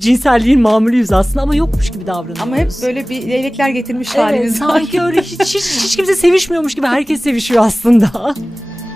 cinselliğin mamulüyüz aslında ama yokmuş gibi davranıyoruz. Ama hep böyle bir leylekler getirmiş Evet, halimiz var. sanki öyle hiç, hiç, hiç kimse sevişmiyormuş gibi herkes sevişiyor aslında.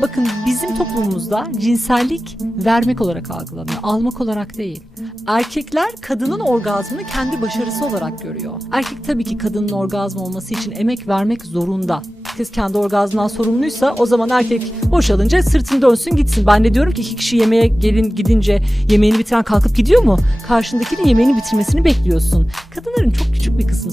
Bakın bizim toplumumuzda cinsellik vermek olarak algılanıyor, almak olarak değil. Erkekler kadının orgazmını kendi başarısı olarak görüyor. Erkek tabii ki kadının orgazm olması için emek vermek zorunda. Kız kendi orgazmından sorumluysa o zaman erkek boşalınca sırtını dönsün gitsin. Ben de diyorum ki iki kişi yemeğe gelin gidince yemeğini bitiren kalkıp gidiyor mu? Karşındakinin yemeğini bitirmesini bekliyorsun. Kadınların çok küçük bir kısmı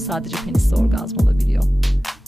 sadece penisle orgazm olabiliyor.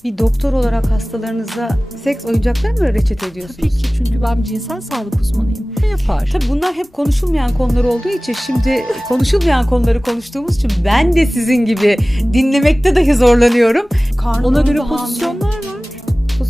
Bir doktor olarak hastalarınıza seks oyuncakları mı reçete ediyorsunuz? Tabii ki çünkü ben cinsel sağlık uzmanıyım. Ne yapar? Tabii bunlar hep konuşulmayan konular olduğu için şimdi konuşulmayan konuları konuştuğumuz için ben de sizin gibi dinlemekte dahi zorlanıyorum. Karnım Ona göre pozisyonlar.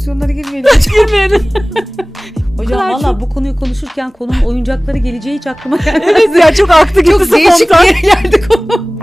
Pozisyonlara girmeyelim. Girmeyelim. Hocam kadar valla çok- bu konuyu konuşurken konunun oyuncakları geleceği hiç aklıma gelmedi. evet ya çok aktı gitti Çok değişik bir yere geldi konu.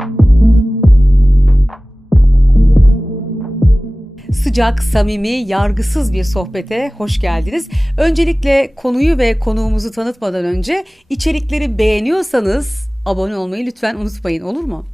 Sıcak, samimi, yargısız bir sohbete hoş geldiniz. Öncelikle konuyu ve konuğumuzu tanıtmadan önce içerikleri beğeniyorsanız abone olmayı lütfen unutmayın olur mu?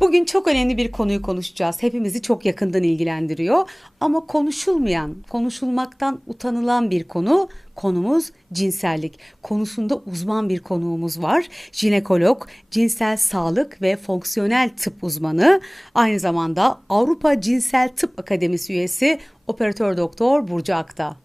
Bugün çok önemli bir konuyu konuşacağız. Hepimizi çok yakından ilgilendiriyor ama konuşulmayan, konuşulmaktan utanılan bir konu. Konumuz cinsellik. Konusunda uzman bir konuğumuz var. Jinekolog, cinsel sağlık ve fonksiyonel tıp uzmanı. Aynı zamanda Avrupa Cinsel Tıp Akademisi üyesi operatör doktor Burcu Akta.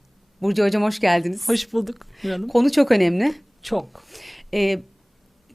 Burcu hocam hoş geldiniz. Hoş bulduk. Hanım. Konu çok önemli. Çok. Ee,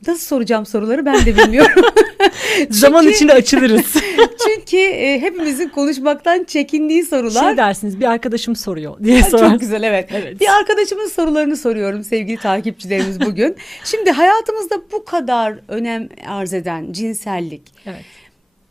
nasıl soracağım soruları ben de bilmiyorum. Zaman Çünkü- içinde açılırız. Çünkü e, hepimizin konuşmaktan çekindiği sorular. şey dersiniz bir arkadaşım soruyor diye sorar. Çok güzel evet. Evet. Bir arkadaşımın sorularını soruyorum sevgili takipçilerimiz bugün. Şimdi hayatımızda bu kadar önem arz eden cinsellik Evet.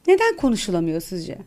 neden konuşulamıyor sizce?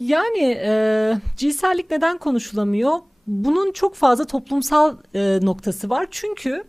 Yani e, cinsellik neden konuşulamıyor? Bunun çok fazla toplumsal e, noktası var. Çünkü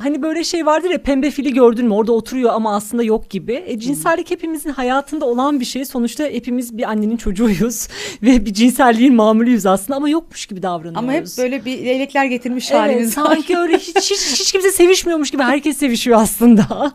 hani böyle şey vardır ya pembe fili gördün mü orada oturuyor ama aslında yok gibi. E, cinsellik hepimizin hayatında olan bir şey. Sonuçta hepimiz bir annenin çocuğuyuz ve bir cinselliğin mamulüyüz aslında ama yokmuş gibi davranıyoruz. Ama hep böyle bir leylekler getirmiş Evet, halimiz var. sanki öyle hiç, hiç, hiç kimse sevişmiyormuş gibi herkes sevişiyor aslında.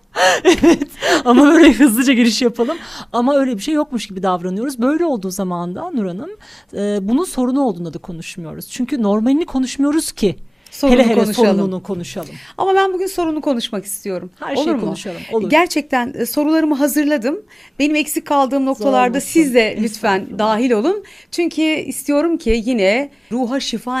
evet ama böyle hızlıca giriş yapalım. Ama öyle bir şey yokmuş gibi davranıyoruz. Böyle olduğu zaman da Nur Hanım e, bunun sorunu olduğunda da konuşmuyoruz. Çünkü normalini konuşmuyoruz ki. Sorunu hele hele konuşalım. sorununu konuşalım. Ama ben bugün sorunu konuşmak istiyorum. Her Olur şeyi mu? konuşalım, olur. Gerçekten e, sorularımı hazırladım. Benim eksik kaldığım noktalarda siz de lütfen Estağfurullah. dahil olun. Çünkü istiyorum ki yine ruha şifa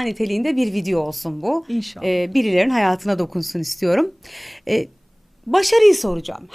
niteliğinde bir video olsun bu. İnşallah. E, birilerin hayatına dokunsun istiyorum. E, başarıyı soracağım.